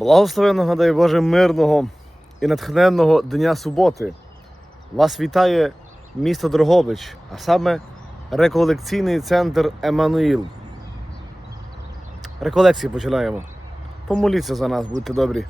Благословенного, дай Боже, мирного і натхненного Дня суботи. Вас вітає місто Дрогобич, а саме реколекційний центр Еммануїл. Реколекції починаємо. Помоліться за нас, будьте добрі.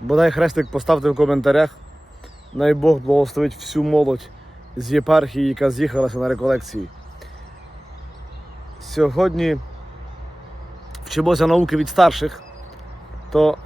Бодай хрестик поставте в коментарях. Най Бог благословить всю молодь з єпархії, яка з'їхалася на реколекції. Сьогодні вчимося науки від старших, то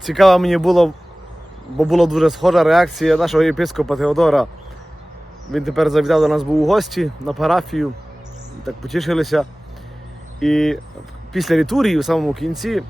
цікаво мені було, бо була дуже схожа реакція нашого єпископа Теодора. Він тепер завітав до нас був у гості на парафію, так потішилися. І після літургії, в самому кінці,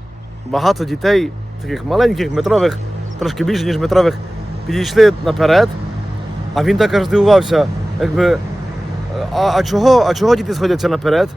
багато дітей, таких маленьких, метрових, трошки більше, ніж метрових, підійшли наперед. А він так аж здивувався, якби. А, а, чого, а чого діти сходяться наперед?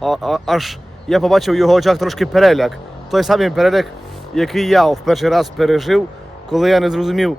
А, а, аж я побачив в його очах трошки переляк. Той самий переляк, який я в перший раз пережив, коли я не зрозумів,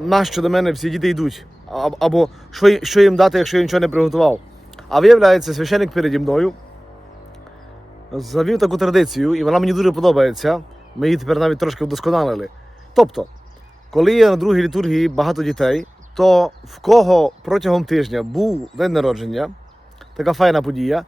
нащо до мене всі діти йдуть, або що, що їм дати, якщо я нічого не приготував. А виявляється, священик переді мною завів таку традицію, і вона мені дуже подобається. Ми її тепер навіть трошки вдосконалили. Тобто, коли є на другій літургії багато дітей, то в кого протягом тижня був день народження, така файна подія,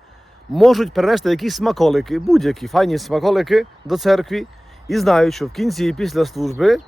можуть принести якісь смаколики, будь-які файні смаколики до церкви, і знають, що в кінці і після служби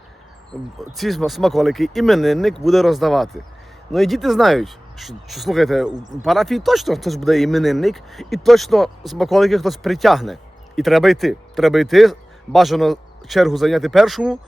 ці смаколики іменинник буде роздавати. Ну і діти знають, що, що слухайте, у парафії точно хтось буде іменинник, і точно смаколики хтось притягне. І треба йти. Треба йти, бажано чергу зайняти першому,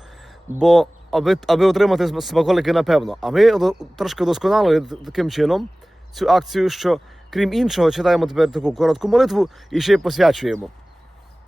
бо аби, аби отримати смаколики, напевно. А ми трошки вдосконалили таким чином цю акцію, що крім іншого, читаємо тепер таку коротку молитву і ще й посвячуємо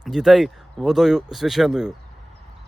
дітей водою священною.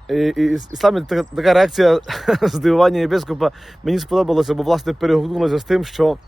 І, і, і саме така, така реакція здивування єпископа мені сподобалося, бо власне перегукнулося з тим, що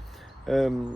ем,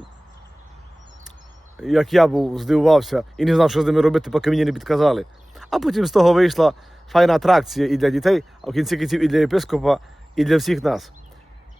як я був здивувався і не знав, що з ними робити, поки мені не підказали. А потім з того вийшла файна атракція і для дітей, а в кінці кінців і для єпископа, і для всіх нас.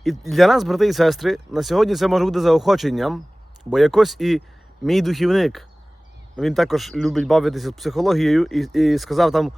І для нас, брати і сестри, на сьогодні це може бути заохоченням, бо якось і мій духівник, він також любить бавитися з психологією і, і сказав там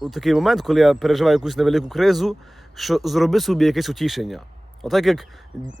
у такий момент, коли я переживаю якусь невелику кризу, що зроби собі якесь утішення. Отак як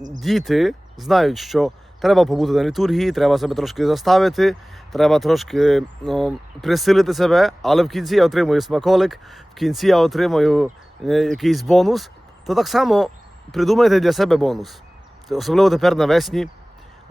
діти знають, що треба побути на літургії, треба себе трошки заставити, треба трошки ну, присилити себе, але в кінці я отримую смаколик, в кінці я отримую е, якийсь бонус, то так само придумайте для себе бонус. Особливо тепер навесні,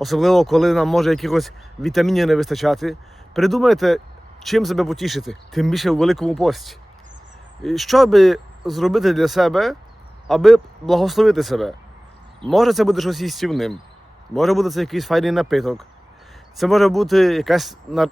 особливо коли нам може якихось вітамінів не вистачати. Придумайте, чим себе потішити, тим більше у великому пості. Що би зробити для себе, аби благословити себе? Може це бути щось їстівним, може бути це якийсь файний напиток, це може бути якась на-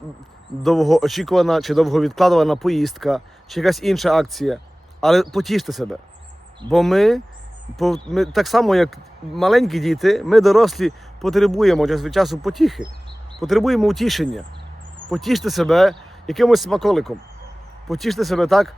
довгоочікувана чи довговідкладувана поїздка, чи якась інша акція. Але потіште себе. Бо ми, ми так само, як маленькі діти, ми дорослі потребуємо час від часу потіхи, потребуємо утішення. Потіште себе якимось смаколиком. Потіште себе так,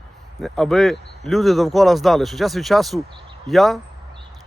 аби люди довкола знали, що час від часу я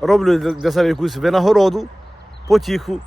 роблю для- себе якусь винагороду, потіху,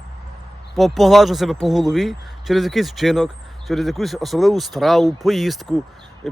по- погладжу себе по голові через якийсь вчинок, через якусь особливу страву, поїздку,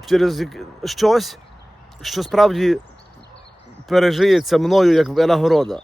через щось, що справді пережиється мною як винагорода,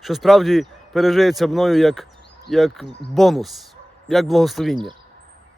що справді пережиється мною як, як бонус, як благословіння.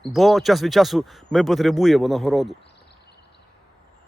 Бо час від часу ми потребуємо нагороду.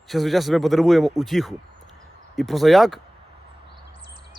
Час від часу ми потребуємо утіху. І позаяк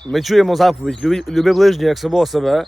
ми чуємо заповідь «Люби- люби ближнього як самого себе,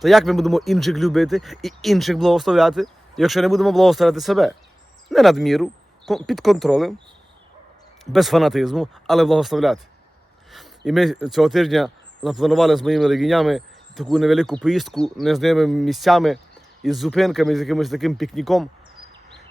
то як ми будемо інших любити і інших благословляти, якщо не будемо благословляти себе? Не надміру, під контролем, без фанатизму, але благословляти. І ми цього тижня запланували з моїми легінями таку невелику поїздку незнайомими місцями із зупинками, з якимось таким пікніком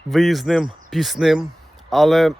виїзним, пісним. Але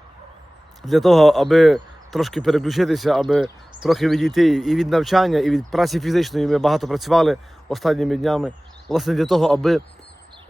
для того, аби трошки переключитися, аби трохи відійти і від навчання, і від праці фізичної, ми багато працювали останніми днями. Власне, для того, аби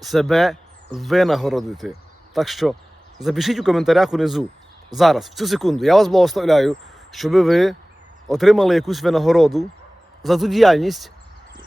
себе винагородити. Так що запишіть у коментарях унизу. Зараз, в цю секунду, я вас благословляю, щоб ви отримали якусь винагороду за ту діяльність,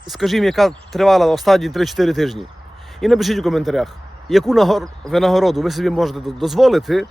скажімо, яка тривала останні 3-4 тижні. І напишіть у коментарях, яку винагороду ви собі можете дозволити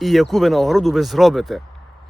і яку винагороду ви зробите.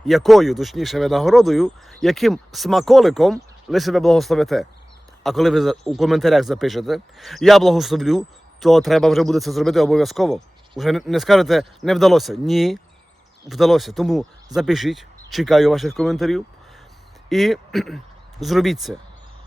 Якою, точніше, винагородою, яким смаколиком ви себе благословите. А коли ви у коментарях запишете, я благословлю, то треба вже буде це зробити обов'язково. Уже не- скажете, не вдалося. Ні, вдалося. Тому запишіть, чекаю ваших коментарів. І зробіть це.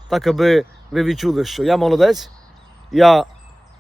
Так, аби ви відчули, що я молодець, я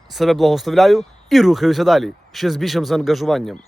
себе благословляю і рухаюся далі, ще з більшим заангажуванням.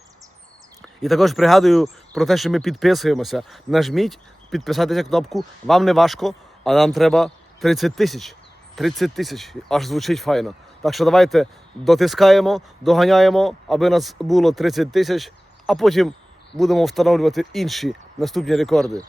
І також пригадую про те, що ми підписуємося. Нажміть підписатися кнопку. Вам не важко, а нам треба 30 тисяч. 30 тисяч. Аж звучить файно. Так що давайте дотискаємо, доганяємо, аби нас було 30 тисяч, а потім будемо встановлювати інші наступні рекорди.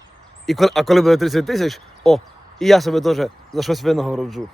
І коли, а коли буде 30 тисяч, о, і я себе теж за щось винагороджу.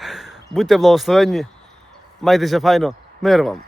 Будьте благословенні, майтеся файно, мир вам.